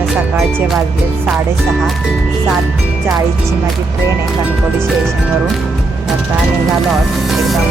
आता सकाळचे वाजले साडेसहा. सात चाळीसची माझी ट्रेन आहे कणकोली स्टेशनवरून. आता निघालो एकदम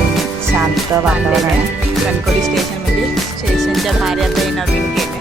शांत वातावरण आहे. कणकोली स्टेशन म्हणजे स्टेशनच्या बाहेर आता नवीन गेट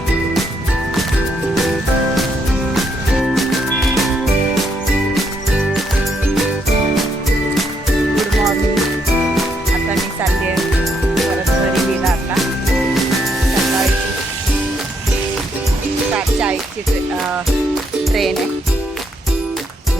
ट्रेन आहे मी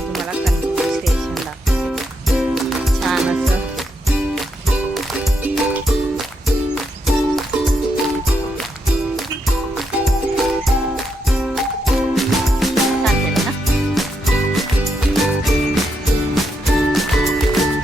तुम्हाला छान असं.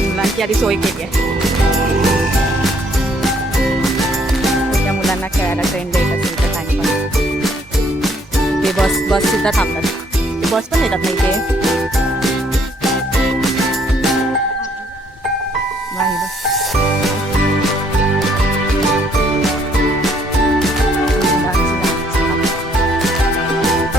मुलांची आधी सोय केली आहे. त्या मुलांना खेळायला ट्रेन द्यायचं असेल तर टाइमपास ते बस बस सुद्धा थांबतात. बस पण येतात नाही ते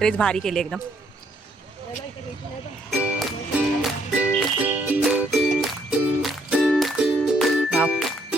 बांधलंय भारी केली एकदम.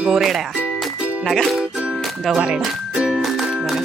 गोरेडा आहे ना गा गवारेडा. बघा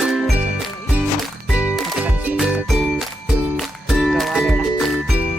गवारेडा.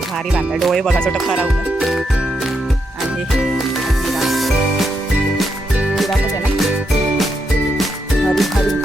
भारी बांधला डोळे बघा छोटं खरा आणि हरी हरी.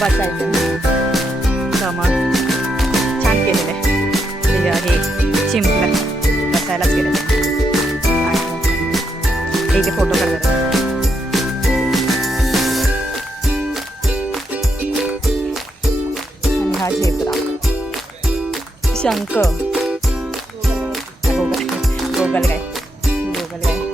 बसायचं. എനിക്ക് ഫോട്ടോ കണ്ടത്.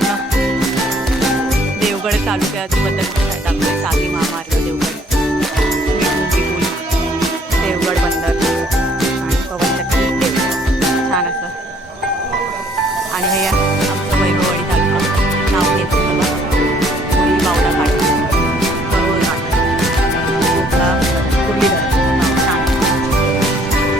पूर्ण देवगड तालुक्याबद्दल टाकलं साली महामार्ग देवगड.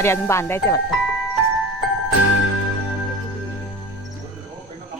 अरे अजून बांधायचं वाटतं.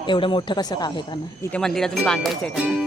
एवढं मोठं कसं काम आहे त्यांना? इथे मंदिर अजून बांधायचं आहे त्यांना.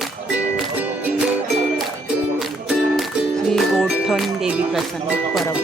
श्री गोठण देवी प्रसन्न परब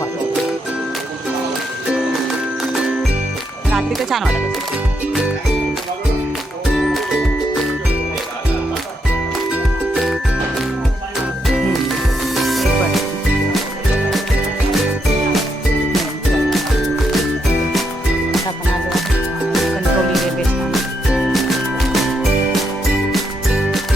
रात्री तर छान वाटत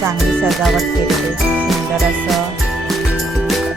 चांगली सजावट केलेली सुंदर असं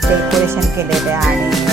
डेकोरेशन केलेलं आहे आणि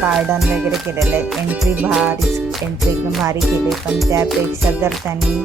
गार्डन वगैरे केलेलं आहे. एंट्री भारी एंट्री एकदम भारी केली पण त्यापेक्षा जर त्यांनी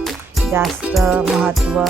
जास्त महत्त्व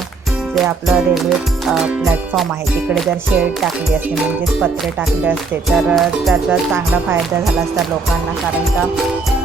जे आपलं रेल्वे प्लॅटफॉर्म आहे तिकडे जर शेड टाकली असते म्हणजेच पत्रे टाकले असते तर त्याचा चांगला फायदा झाला असता लोकांना कारण का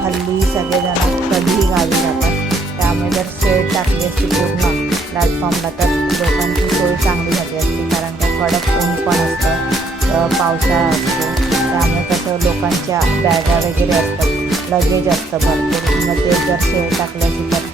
हल्ली सगळेजण कधीही गावी जातात त्यामुळे जर शेड टाकली असती पूर्ण प्लॅटफॉर्मला तर लोकांची सोय चांगली झाली असती कारण का कडक ऊन पण असतं पावसाळा असतो त्यामुळे कसं लोकांच्या बॅगा वगैरे असतात लगेज असतं भरपूर. मग ते जर शेड टाकलं तर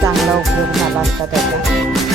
चांगला उपयोग झाला असता त्याचा.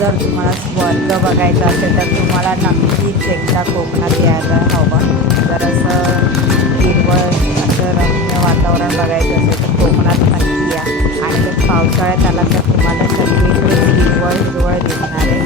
जर तुम्हाला स्वर्ग बघायचा असेल तर तुम्हाला नक्कीच एकदा कोकणात यायला हवं. जर असं हिरवळ असं रम्य वातावरण बघायचं असेल तर कोकणात नक्की या. आणि जर पावसाळ्यात आला तर तुम्हाला सगळीकडे हिरवळ हिरवळ दिसणारे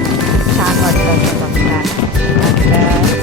छान वाटतं असं बघणार असं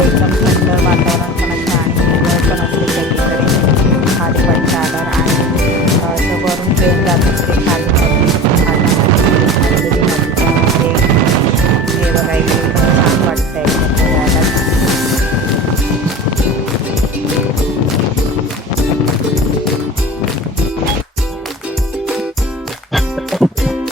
एकदम थंड वातावरण पण असतं आणि हिरवळ पण असते सगळीकडे. खाली वाटतं आणि असं वरून ट्रेन जात असते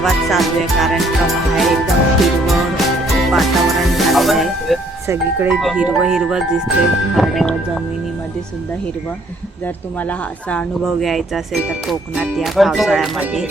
गावात प्रवास चालू आहे कारण का बाहेर एकदम हिरवं वातावरण झालेलं आहे. सगळीकडे हिरवं हिरवं दिसते झाडं जमिनीमध्ये सुद्धा हिरवं. जर तुम्हाला हा असा अनुभव घ्यायचा असेल तर कोकणात या पावसाळ्यामध्ये.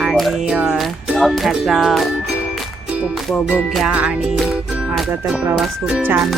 आणि त्याचा उपभोग घ्या आणि माझा तर प्रवास खूप छान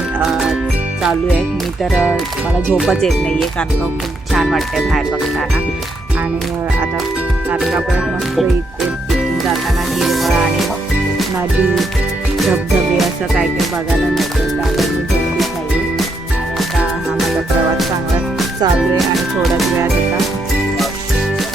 चालू आहे. मी तर मला झोपच येत नाही आहे कारण का खूप छान वाटते बाहेर बघताना. आणि आता कारण का मस्त इथे इथून जाताना हिरवळ आणि नदी धबधबे असं काय काही बघायला मिळतं. त्यामुळे मी झोपलीच आणि आता हा माझा प्रवास चांगला चालू आहे आणि थोड्याच वेळात आता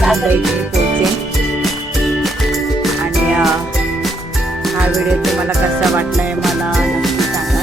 मुंबईत आणि हा व्हिडिओ तुम्हाला कसा वाटला आहे मला नक्की सांगा.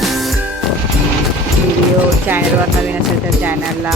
व्हिडिओ चॅनलवर नवीन असेल तर चॅनलला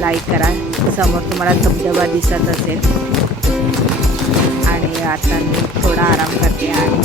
लाईक करा. समोर तुम्हाला धबधबा दिसत असेल. आणि आता मी थोडा आराम करते आणि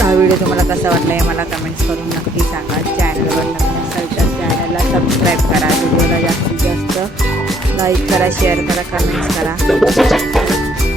हा व्हिडिओ तुम्हाला कसा वाटला आहे मला कमेंट्स करून नक्की सांगा. चॅनलवर नवीन असेल तर चॅनलला सबस्क्राईब करा. व्हिडिओला जास्तीत जास्त लाईक करा शेअर करा कमेंट्स करा.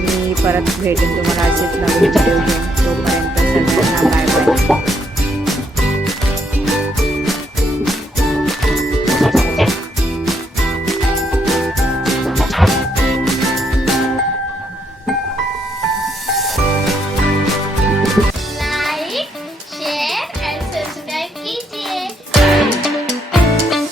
मी परत भेटेन तुम्हाला असेच नवीन व्हिडिओ घेऊन. तोपर्यंत सगळ्यांना बाय बाय